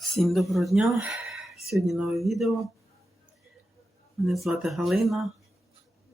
Всім доброго дня! Сьогодні нове відео. Мене звати Галина.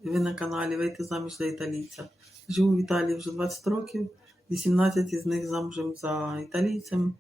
Ви на каналі Вийти заміж за італійця. Живу в Італії вже 20 років, 18 із них замужем за італійцем,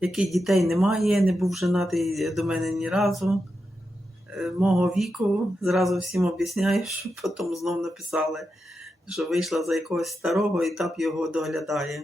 який дітей немає, не був женатий до мене ні разу. Е, Мого віку зразу всім об'ясняю, що потім знов написали, що вийшла за якогось старого і так його доглядає.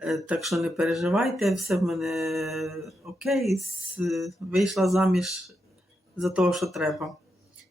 Е, Так що не переживайте, все в мене окей. Вийшла заміж за того, що треба.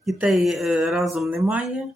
Дітей е, разом немає.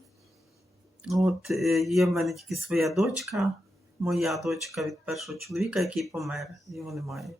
От е, є в мене тільки своя дочка, моя дочка від першого чоловіка, який помер, його немає.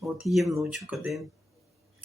От є внучок один.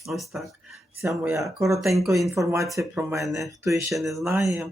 Ось так. Вся моя коротенька інформація про мене. Хто ще не знає,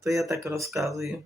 то я так розказую.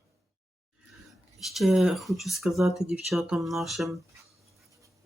Ще хочу сказати дівчатам нашим,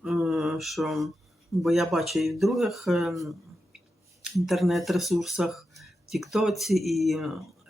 е, що, бо я бачу і в других е, інтернет-ресурсах, в Тіктоці і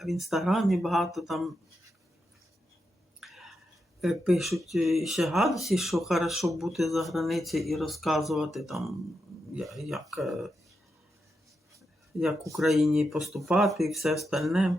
в Інстаграмі багато там е, пишуть ще гадості, що хорошо бути за границею і розказувати там, як, як Україні поступати і все остальне.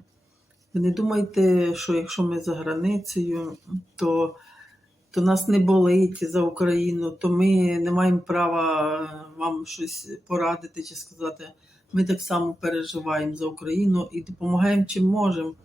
Ви не думайте, що якщо ми за границею, то, то нас не болить за Україну, то ми не маємо права вам щось порадити чи сказати. Ми так само переживаємо за Україну і допомагаємо чим можемо.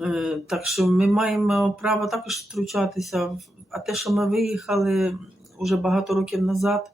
Е, Так що ми маємо право також втручатися. А те, що ми виїхали вже багато років назад,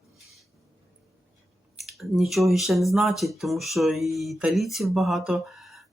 нічого ще не значить, тому що і італійців багато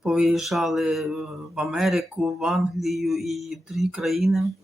повиїжджали в Америку, в Англію і в другі країни.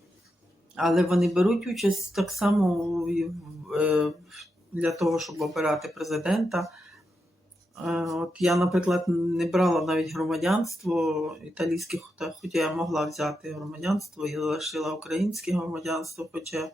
Але вони беруть участь так само е, для того, щоб обирати президента. Е, От я, наприклад, не брала навіть громадянство італійське, хоча- я могла взяти громадянство, я залишила українське громадянство, хоча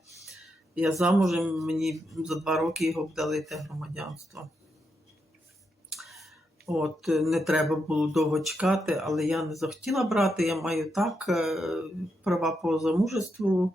я замужем, мені за два роки його б дали те громадянство. От, е, не треба було довго чекати, але я не захотіла брати. Я маю так е, права по замужеству,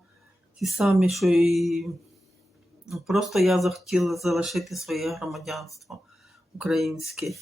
ті самі, що і ну, просто я захотіла залишити своє громадянство українське.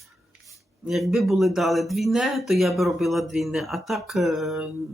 Якби були дали двійне, то я би робила двійне. А так е,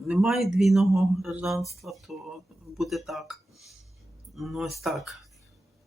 немає двійного гражданства, то буде так. Ну, ось так.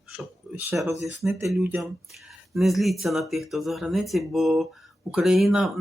Щоб ще роз'яснити людям. Не зліться на тих, хто за границею, бо Україна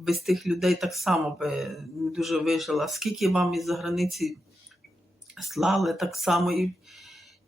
без тих людей так само би не дуже вижила. Скільки вам із-за границі слали, так само і,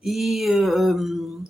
і ем,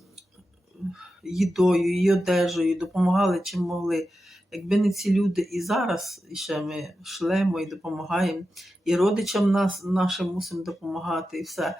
їдою, і одежею, допомагали чим могли. Якби не ці люди і зараз ще ми шлемо і допомагаємо, і родичам нас, нашим мусимо допомагати, і все.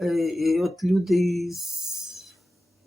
Е, І от люди із,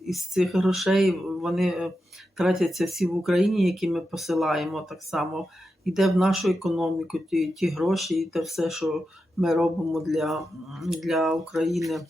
із цих грошей вони е, тратяться всі в Україні, які ми посилаємо так само. Йде в нашу економіку ті, ті гроші і те все, що ми робимо для, для України.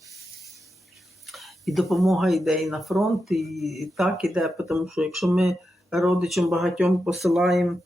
І допомога йде і на фронт, і, і так іде, тому що якщо ми родичам багатьом посилаємо,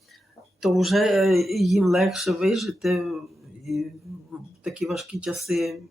то вже е, їм легше вижити і в такі важкі часи.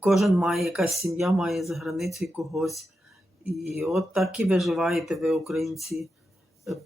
Кожен має, якась сім'я має за границею когось. І от так і виживаєте ви, українці, е,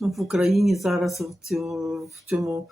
в Україні зараз в цьому, в цьому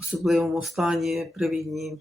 особливому стані при війні.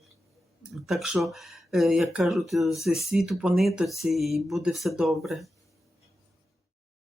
Так що, е, як кажуть, зі світу по нитоці і буде все добре.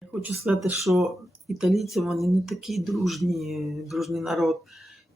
Я хочу сказати, що італійці вони не такі дружні, дружний народ.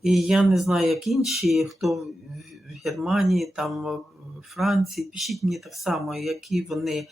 І я не знаю, як інші, хто в Германії, там в Франції, пишіть мені так само, які вони,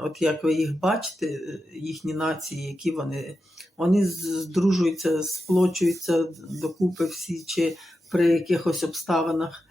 от як ви їх бачите, е, їхні нації, які вони, вони здружуються, сплочуються докупи всі, чи при якихось обставинах.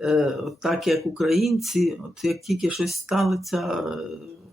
Е, от так як українці, от як тільки щось станеться, е,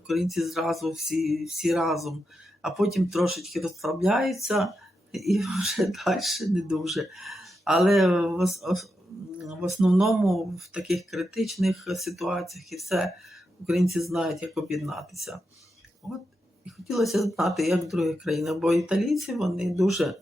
українці зразу всі, всі разом, а потім трошечки розслабляються і вже далі не дуже. Але в основному в таких критичних ситуаціях і все українці знають, як об'єднатися. От і хотілося знати, як в других країнах, бо італійці вони дуже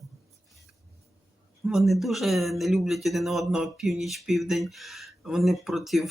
вони дуже не люблять один одного північ-південь. вони проти,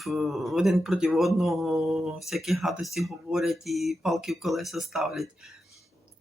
один проти одного всякі гадості говорять і палки в колеса ставлять.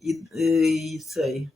І, е, і цей.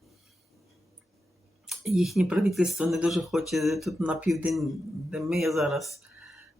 Їхнє правительство не дуже хоче тут на південь, де ми зараз,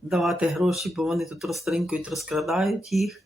давати гроші, бо вони тут розтринкують, розкрадають їх.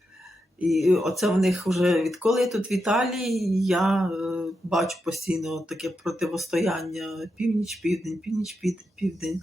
І оце в них вже відколи я тут в Італії, я е, бачу постійно таке противостояння північ-південь, північ-південь.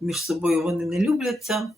Між собою вони не любляться.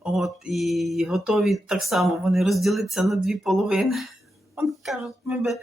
От, і готові так само вони розділитися на дві половини. Вони кажуть, ми би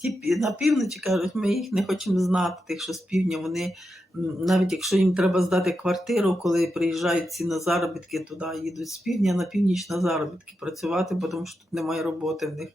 ті на півночі кажуть, ми їх не хочемо знати, тих, що з півдня. Вони навіть якщо їм треба здати квартиру, коли приїжджають ці на заробітки, туди їдуть з півдня на північ на заробітки працювати, бо тому що тут немає роботи в них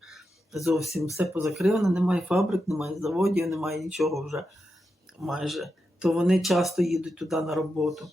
зовсім все позакривано, немає фабрик, немає заводів, немає нічого вже майже. То вони часто їдуть туди на роботу.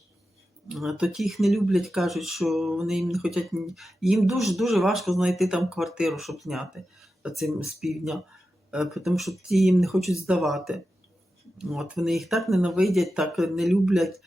Е, То ті їх не люблять, кажуть, що вони їм не хочуть. Їм дуже дуже важко знайти там квартиру, щоб зняти цим з півдня, е, тому що ті їм не хочуть здавати. От вони їх так ненавидять, так не люблять.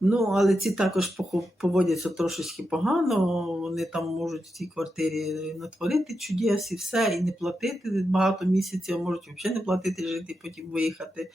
Ну, але ці також поводяться трошечки погано. Вони там можуть в цій квартирі натворити чудес і все, і не платити багато місяців, можуть взагалі не платити, жити, потім виїхати.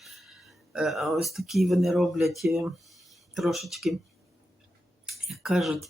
Е, ось такі вони роблять е, трошечки, як кажуть,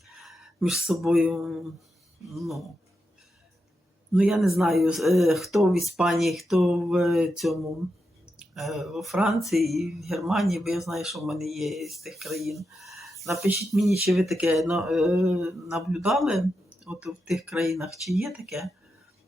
між собою. Ну, ну я не знаю, е, хто в Іспанії, хто в е, цьому е, у Франції і в Германії, бо я знаю, що в мене є з тих країн. Напишіть мені, чи ви таке ну, е, наблюдали от в тих країнах, чи є таке,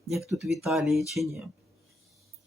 як тут в Італії, чи ні.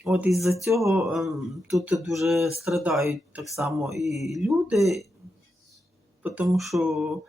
От із-за цього ем, тут дуже страдають так само і люди, тому що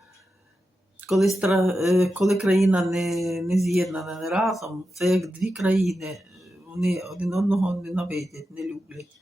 коли, е, коли країна не, не з'єднана не разом, це як дві країни, вони один одного ненавидять, не люблять.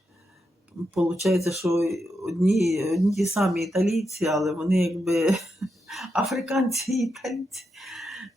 Получається, що одні, одні ті самі італійці, але вони якби африканці і італійці.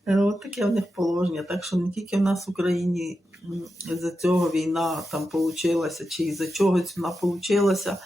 Е, От таке в них положення. Так що не тільки в нас в Україні за цього війна там получилася, чи із-за чогось вона получилася,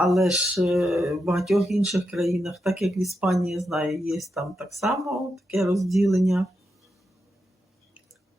але ж е, в багатьох інших країнах, так як в Іспанії, знаю, є там так само таке розділення.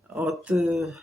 От, е,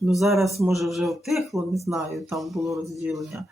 ну зараз, може, вже втихло, не знаю, там було розділення.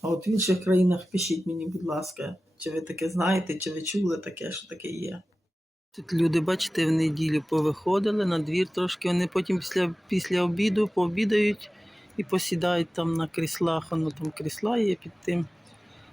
А от в інших країнах пишіть мені, будь ласка, чи ви таке знаєте, чи ви чули таке, що таке є. Тут люди, бачите, в неділю повиходили на двір трошки. Вони потім після, після обіду пообідають і посідають там на кріслах. Воно там крісла є під тим.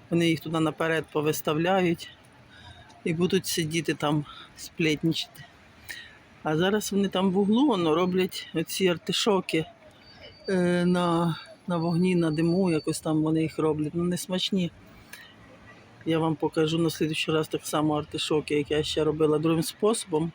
Вони їх туди наперед повиставляють і будуть сидіти там, сплетнічити. А зараз вони там в углу воно роблять оці артишоки е, на, на вогні, на диму, якось там вони їх роблять. Ну, не смачні. Я вам покажу на слідчий раз так само артишоки, як я ще робила другим способом.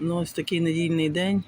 Ну, ось такий недільний день.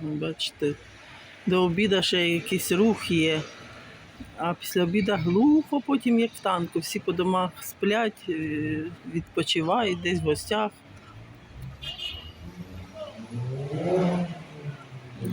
Ну, Бачите, до обіду ще якийсь рух є. А після обіду глухо, потім як в танку. Всі по домах сплять, е, відпочивають десь в гостях.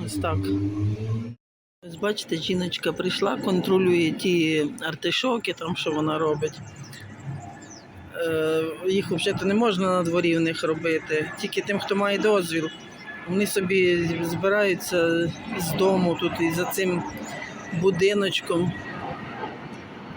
Ось так. Ось бачите, жіночка прийшла, контролює ті артишоки, там що вона робить. Е, їх взагалі не можна на дворі в них робити, тільки тим, хто має дозвіл. Вони собі збираються з дому тут і за цим будиночком.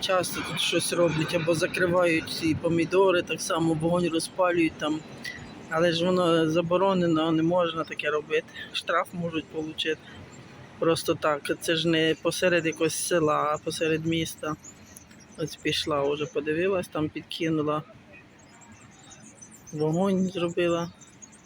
Часто тут щось роблять або закривають ці помідори, так само вогонь розпалюють там. Але ж воно заборонено, не можна таке робити. Штраф можуть отримати. Просто так. Це ж не посеред якогось села, а посеред міста. Ось пішла, вже подивилась, там підкинула. Вогонь зробила,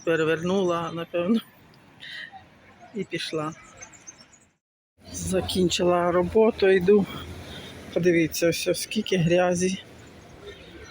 перевернула, напевно, і пішла. Закінчила роботу, йду. Подивіться, ось скільки грязі.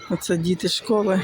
Оце діти школи.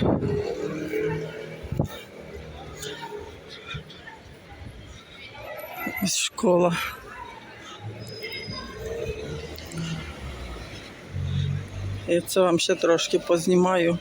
Ось школа. І це вам ще трошки познімаю.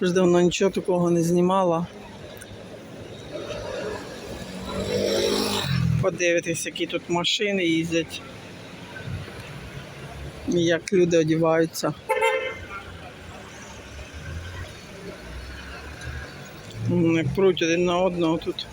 Вже давно нічого такого не знімала. подивитись, які тут машини їздять, і як люди одіваються. Як пруть один на одного тут.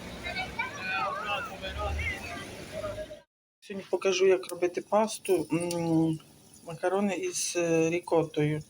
Сьогодні покажу, як робити пасту макарони із е, рікотою.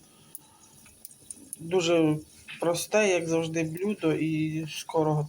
Дуже просте, як завжди, блюдо і скоро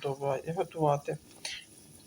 готувати.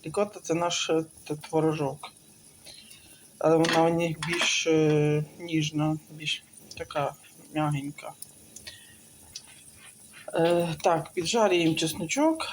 Рікота це наш е, творожок. Але вона у них більш е, ніжна, більш така м'ягенька. Е, так, піджарюємо чесночок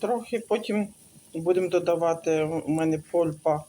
трохи, потім будемо додавати у мене польпа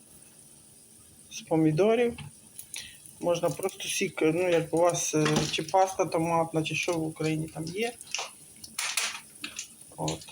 з помідорів. Можна просто сік, ну як у вас чи паста томатна, чи що в Україні там є. От.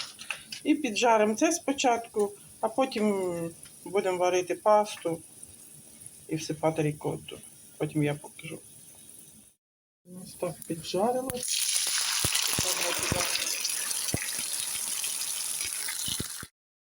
І піджаримо це спочатку, а потім будемо варити пасту і всипати рікотту. Потім я покажу. Ось так піджарилось.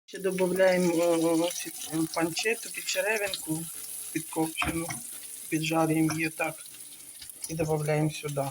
Ще додаємо панчету під черевинку підкопчену, піджарюємо її так і додаємо сюди.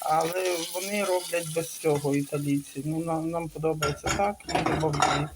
Але вони роблять без цього італійці. Ну, нам, нам подобається так, ми додаємо.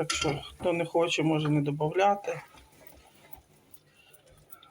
Так що, хто не хоче, може не додати.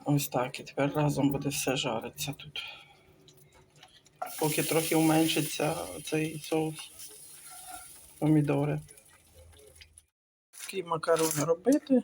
Ось так. І тепер разом буде все жаритися тут. Поки трохи уменшиться цей соус помідори. Такі макарони робити.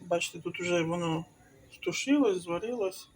Бачите, тут вже воно стушилось, зварилось.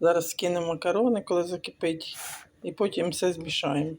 Зараз скинемо макарони, коли закипить, і потім все змішаємо.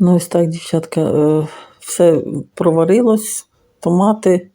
Ну, ось так, дівчатка, е, все проварилось, томати,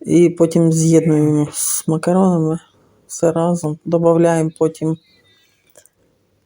і потім з'єднуємо з макаронами все разом. Додаємо потім,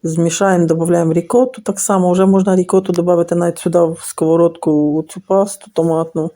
змішаємо, додаємо рікоту. Так само вже можна рікоту додати навіть сюди в сковородку у цю пасту томатну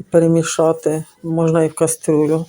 і перемішати. Можна і в кастрюлю.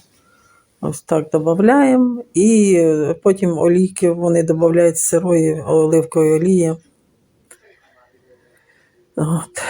Ось так додаємо. І потім олійки вони додають сирої оливкової олії. От.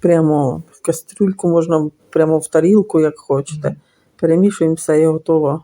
Прямо в кастрюльку можна прямо в тарілку, як хочете. Перемішуємо все і готова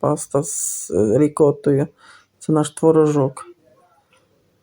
паста з е, рікоттою. Це наш творожок.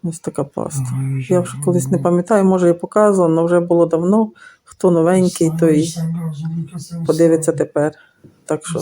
Ось така паста. Я вже колись не пам'ятаю, може я показувала, але вже було давно. Хто новенький, той подивиться тепер. Так що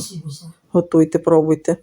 готуйте, пробуйте.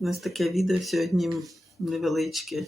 У нас таке відео сьогодні невеличке.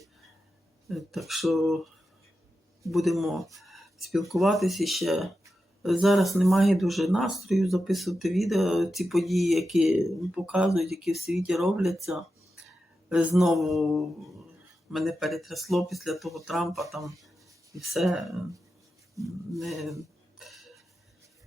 Е, Так що будемо спілкуватися ще. Зараз немає дуже настрою записувати відео. Ці події, які показують, які в світі робляться. Е, Знову мене перетрясло після того Трампа там і все. Не,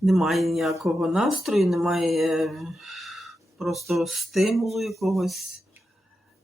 немає ніякого настрою, немає просто стимулу якогось.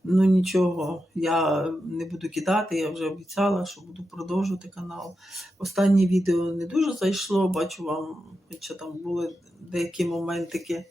Ну нічого, я не буду кидати, я вже обіцяла, що буду продовжувати канал. Останнє відео не дуже зайшло, бачу вам, хоча там були деякі моментики.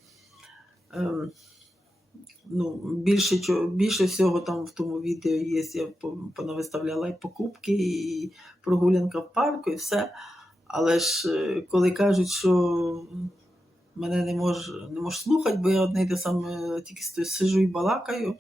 Ем, ну, більше, більше всього там в тому відео є. Я по- понавиставляла і покупки, і прогулянка в парку, і все. Але ж е, коли кажуть, що мене не мож, не мож слухати, бо я одне й те саме тільки сижу і балакаю.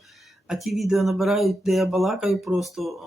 А ті відео набирають, де я балакаю, просто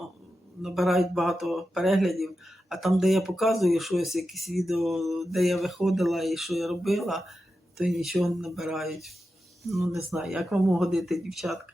набирають багато переглядів. А там, де я показую щось, якісь відео, де я виходила і що я робила, то нічого не набирають. Ну, не знаю, як вам угодити, дівчатка.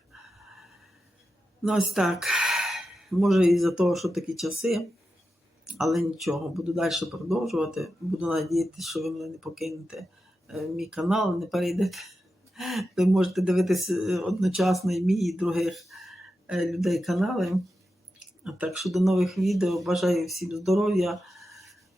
Ну, ось так. Може, із-за того, що такі часи, але нічого, буду далі продовжувати. Буду надіятися, що ви мене не покинете е, мій канал, не перейдете. Ви можете дивитися е, одночасно і мій, і других е, людей канали. Так що до нових відео. Бажаю всім здоров'я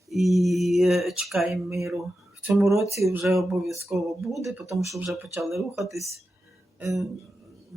і е, чекаємо миру. В цьому році вже обов'язково буде, тому що вже почали рухатись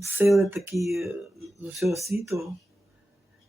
сили такі з усього світу.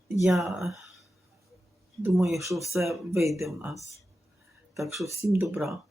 Я думаю, що все вийде в нас. Так що всім добра.